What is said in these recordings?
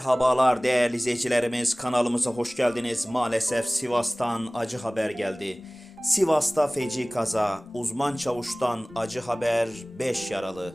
Merhabalar değerli izleyicilerimiz kanalımıza hoş geldiniz. Maalesef Sivas'tan acı haber geldi. Sivas'ta feci kaza, uzman çavuştan acı haber 5 yaralı.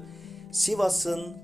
Sivas'ın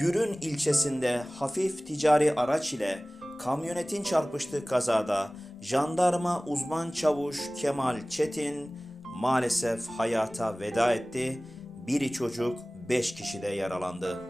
Gürün ilçesinde hafif ticari araç ile kamyonetin çarpıştığı kazada jandarma uzman çavuş Kemal Çetin maalesef hayata veda etti. Biri çocuk 5 kişi de yaralandı.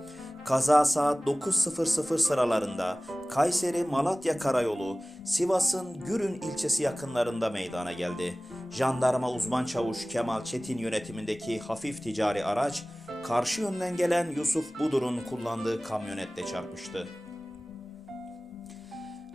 Kaza saat 9.00 sıralarında Kayseri Malatya Karayolu Sivas'ın Gürün ilçesi yakınlarında meydana geldi. Jandarma uzman çavuş Kemal Çetin yönetimindeki hafif ticari araç karşı yönden gelen Yusuf Budur'un kullandığı kamyonetle çarpıştı.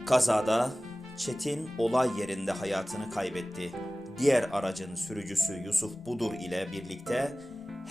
Kazada Çetin olay yerinde hayatını kaybetti. Diğer aracın sürücüsü Yusuf Budur ile birlikte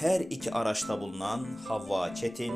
her iki araçta bulunan Havva Çetin,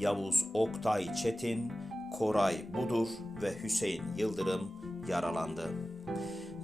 Yavuz Oktay Çetin, Koray Budur ve Hüseyin Yıldırım yaralandı.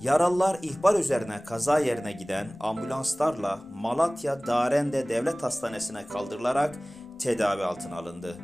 Yaralılar ihbar üzerine kaza yerine giden ambulanslarla Malatya Darende Devlet Hastanesi'ne kaldırılarak tedavi altına alındı.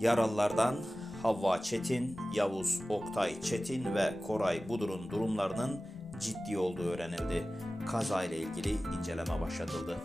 Yaralılardan Havva Çetin, Yavuz Oktay Çetin ve Koray Budur'un durumlarının ciddi olduğu öğrenildi. Kaza ile ilgili inceleme başlatıldı.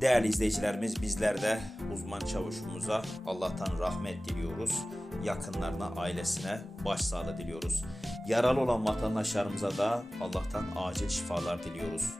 Değerli izleyicilerimiz bizler de uzman çavuşumuza Allah'tan rahmet diliyoruz. Yakınlarına, ailesine başsağlığı diliyoruz. Yaralı olan vatandaşlarımıza da Allah'tan acil şifalar diliyoruz.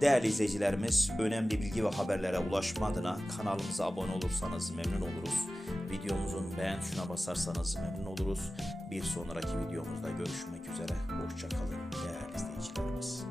Değerli izleyicilerimiz, önemli bilgi ve haberlere ulaşma adına kanalımıza abone olursanız memnun oluruz. Videomuzun beğen tuşuna basarsanız memnun oluruz. Bir sonraki videomuzda görüşmek üzere. Hoşçakalın değerli izleyicilerimiz.